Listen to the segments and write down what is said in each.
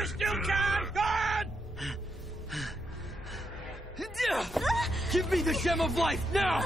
You still can! God! Give me the gem of life now!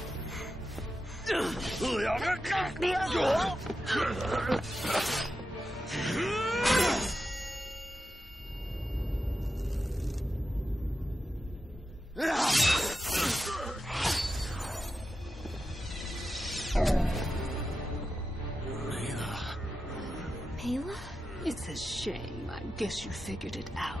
Figured it out.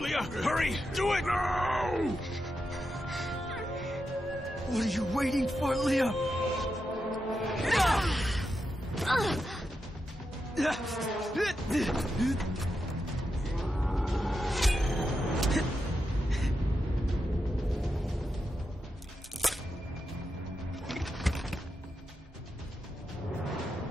Leah, hurry! Do it! No! What are you waiting for, Leah? Ah! えっ?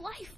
Life.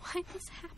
Why'd this happen?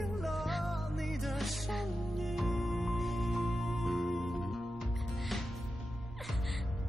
了你的，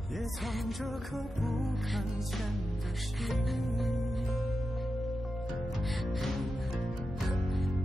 也藏着颗不敢见的心。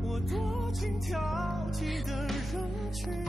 我躲进挑剔的人群。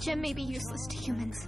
Jim may be useless to humans,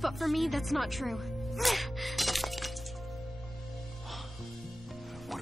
but for me, that's not true.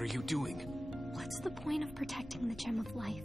What are you doing? What's the point of protecting the gem of life?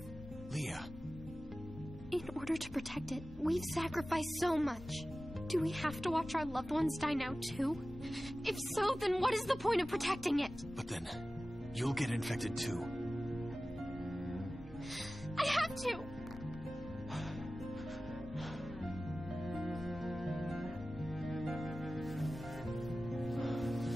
Leah. In order to protect it, we've sacrificed so much. Do we have to watch our loved ones die now, too? If so, then what is the point of protecting it? But then, you'll get infected too.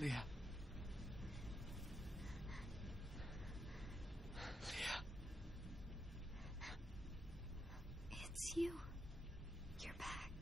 Leah. Leah. It's you. You're back.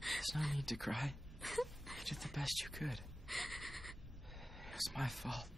There's no need to cry. You did the best you could. It was my fault.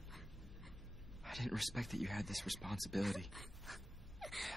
I didn't respect that you had this responsibility.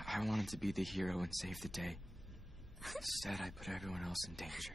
I wanted to be the hero and save the day. Instead, I put everyone else in danger.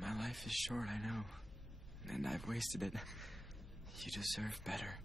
My life is short, I know. And I've wasted it. You deserve better.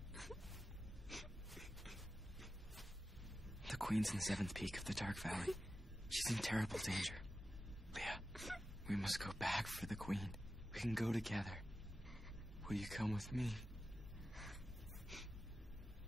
The Queen's in the seventh peak of the Dark Valley. She's in terrible danger. Leah, we must go back for the Queen. We can go together. Will you come with me?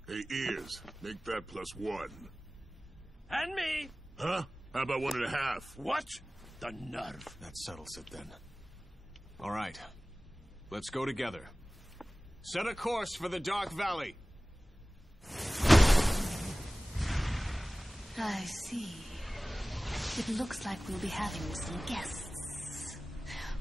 Hey, ears, make that plus one. And me! Huh? How about one and a half? What? The nerve. That settles it then. All right. Let's go together. Set a course for the Dark Valley. I see. It looks like we'll be having some guests.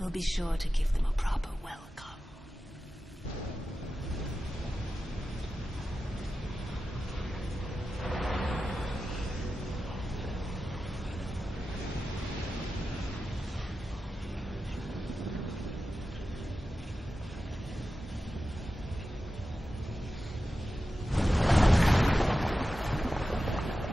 We'll be sure to give them a proper welcome.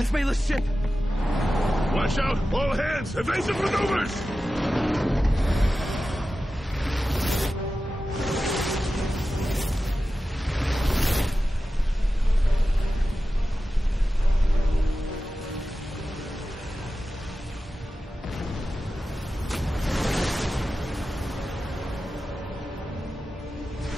Make the ship! Watch out! All hands! Evasive maneuvers!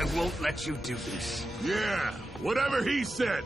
I won't let you do this. Yeah, whatever he said.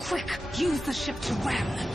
Quick, use the ship to ram them.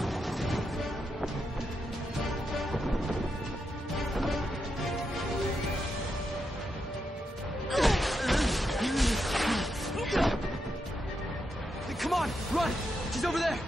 Come on, run! She's over there!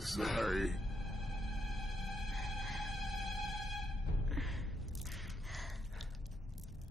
Sorry.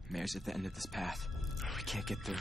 Mare's at the end of this path. We can't get through.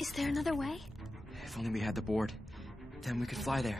Is there another way? If only we had the board. Then we could fly there.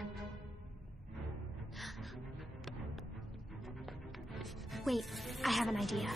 Wait, I have an idea.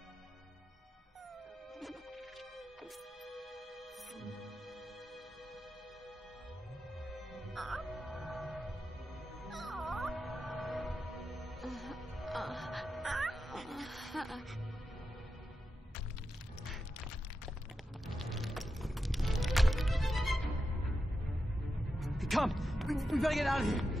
We, better get out of here!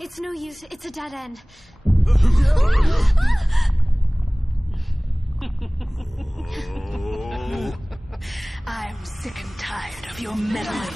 It's no use. It's a dead end. I'm sick and tired of your meddling.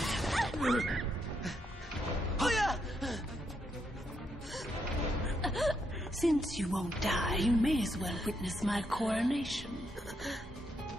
Since you won't die, you may as well witness my coronation.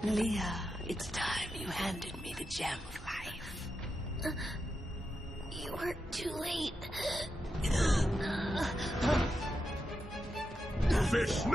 Leah, it's time you handed me the gem of life. You were too late. Fish, no!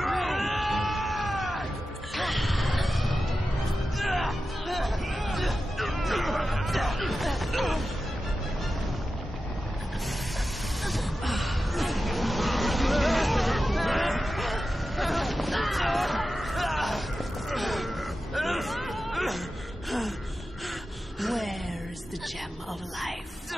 Where is the gem of life?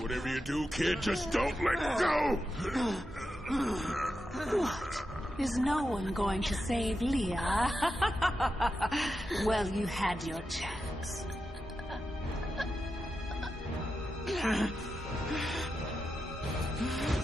Whatever you do, kid, just don't let go! What? Is no one going to save Leah? well, you had your chance.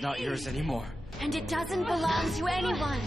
is not yours anymore. And it doesn't belong to anyone.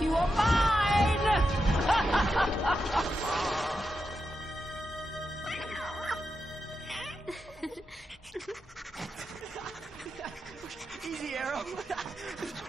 You are mine!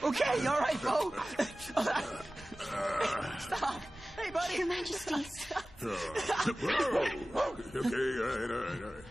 okay, you all right, bro? Stop. Hey, buddy. Your Majesty. Uh, whoa. Okay, all right, all right, all right.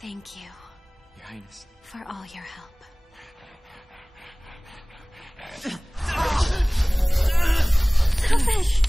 Thank you Your Highness. for all your help. Selfish!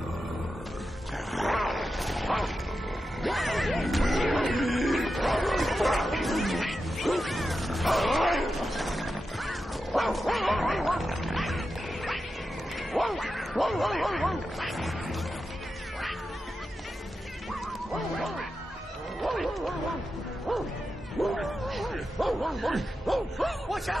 Watch out.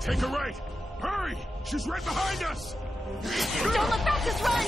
Take a right! Hurry! She's right behind us! Don't look back, just run!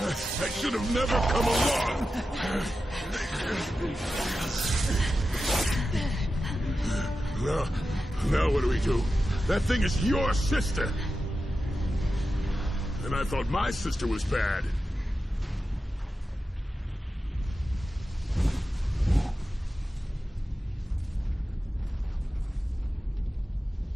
I should have never come along! That thing is your sister! And I thought my sister was bad.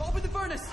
Open the furnace!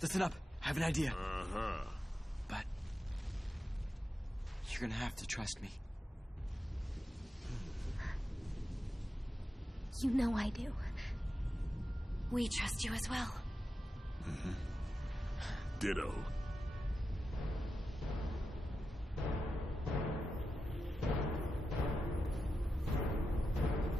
Listen up. I have an idea. Uh-huh. But you're gonna have to trust me. You know I do. We trust you as well. Ditto.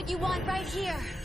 What you want right here.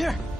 Here!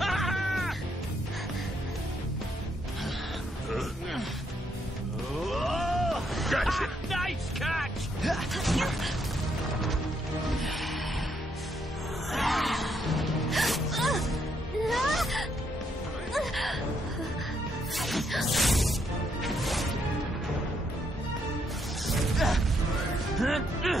Hang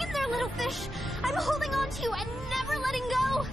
in there, little fish. I'm holding on to you and never letting go.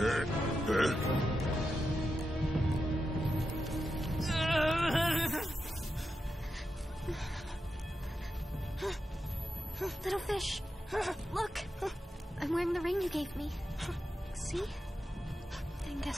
Little eh, eh, eh.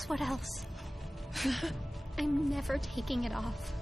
What else? I'm never taking it off.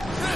The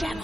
Did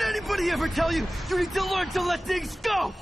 anybody ever tell you you need to learn to let things go?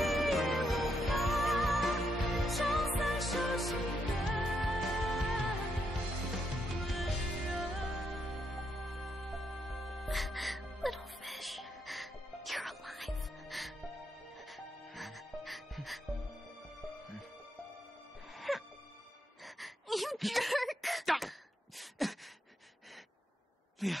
Leah,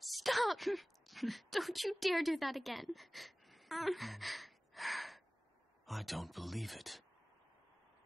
Stop! Don't you dare do that again. Um. I don't believe it.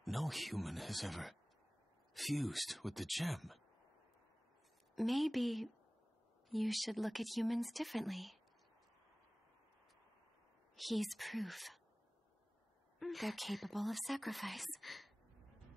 No human has ever fused with the gem. Maybe you should look at humans differently. He's proof. They're capable of sacrifice.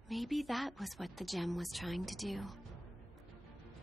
Maybe that was what the gem was trying to do.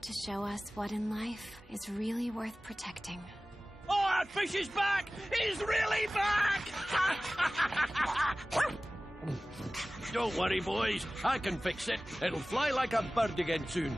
To show us what in life is really worth protecting. Oh, our fish is back! He's really back! Don't worry, boys. I can fix it. It'll fly like a bird again soon.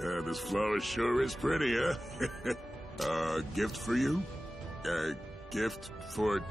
Yeah, this flower sure is pretty, huh? uh, gift for you? Uh, gift for.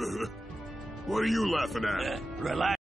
mm. what are you laughing at? Relax.